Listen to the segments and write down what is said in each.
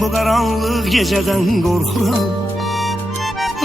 Bu qaranlıq gecədən qorxuram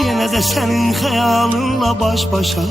Yenə də sənin xəyalınla baş-başa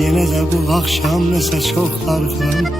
Yenə də bu axşam nəsə çox darıxıram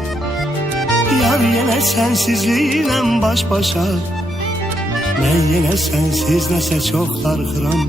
Yar yenə sənsizliklə baş-başa Mən yenə sənsiz nəsə çox darıxıram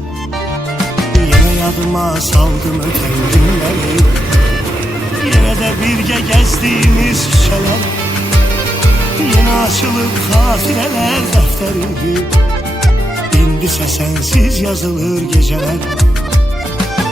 Yenə yadıma saldım ötən günləri Yenə də birgə gəzdiyimiz küçələr Yenə açılıb xatirələr dəftəri İndisə sənsiz yazılır gecələr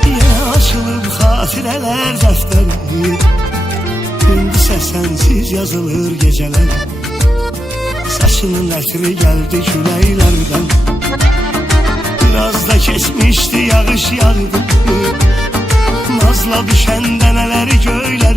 Yenə açılıb xatirələr dəftəri İndisə sənsiz yazılır gecələr Saçının ətri gəldi küləklərdən Biraz da keçmişdi yağış yağdı Nazla düşən dənələri göylərdən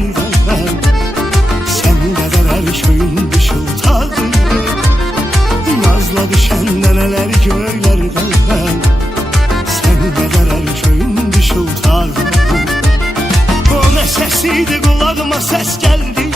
Hər köyün düşültadı Nazla dənələri göylərdən Sən qədər hər köyün düşültadı O nə səsiydi qulağıma səs gəldi